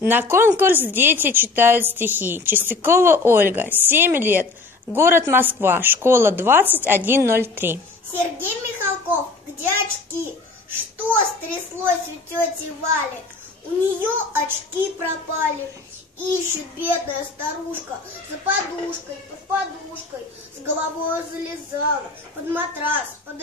На конкурс дети читают стихи. Чистякова Ольга, 7 лет, город Москва, школа 2103. Сергей Михалков, где очки? Что стряслось у тети Вали? У нее очки пропали. Ищет бедная старушка за подушкой, под подушкой, с головой залезала, под матрас, под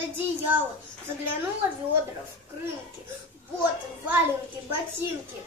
одеяло, заглянула в ведра, в крынки, боты, валенки, ботинки,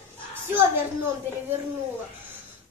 все верном перевернула,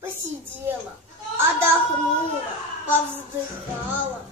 посидела, отдохнула, повздыхала,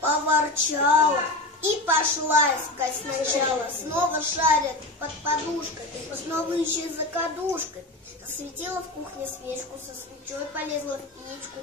поворчала, и пошла искать сначала, снова шарит под подушкой, снова ищет за кадушкой. Засветила в кухне свечку, со свечой полезла в печку,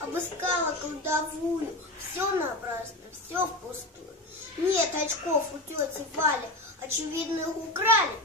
обыскала кладовую, все напрасно, все впустую. Нет очков у тети Вали, очевидно их украли.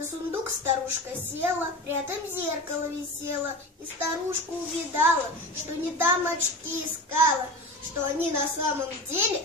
На сундук старушка села, рядом зеркало висело, и старушка увидала, что не там очки искала, что они на самом деле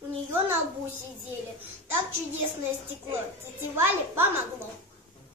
у нее на лбу сидели. Так чудесное стекло затевали помогло.